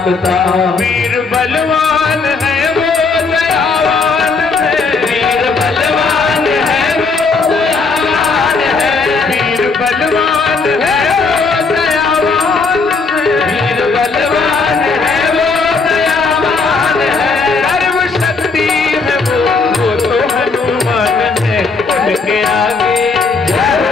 ताकता वीर बलवान है वो दयावान है। वीर बलवान है वो दयावान है। वीर बलवान है वो दयावान है। वीर बलवान है वो दयावान है। सर्व शक्ति है वो वो तो हनुमान है। उनके आगे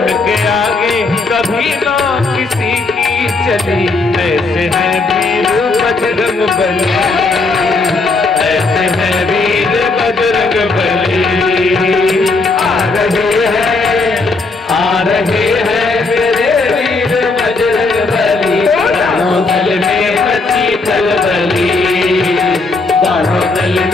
उनके आगे कभी ना किसी की चली। ऐसे है वीर बजरंग बली। ऐसे है वीर बजरंग बली। आ रहे हैं, आ रहे हैं मेरे वीर बजरंग बली। दल में मची खलबली